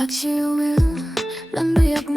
Hak you will duyak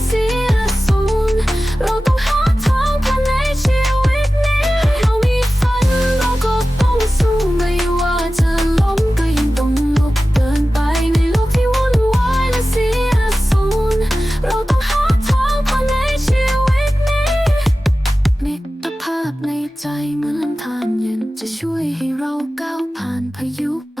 ยุไป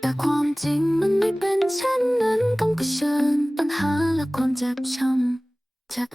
แต่ความจริงมันไม่เป็นเช่นนั้นต้องเผชิญปัญหาและความเจ็บช้ำจาก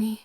นี้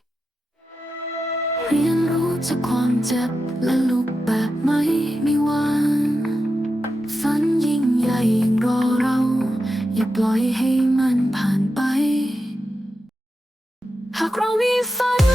เรียนรู้จากความเจ็บและลุกแบบไม่มีวันฝันยิ่งใหญ่ยิ่งรอเรา อย่าปล่อยให้มันผ่านไป หากเรามีฝัน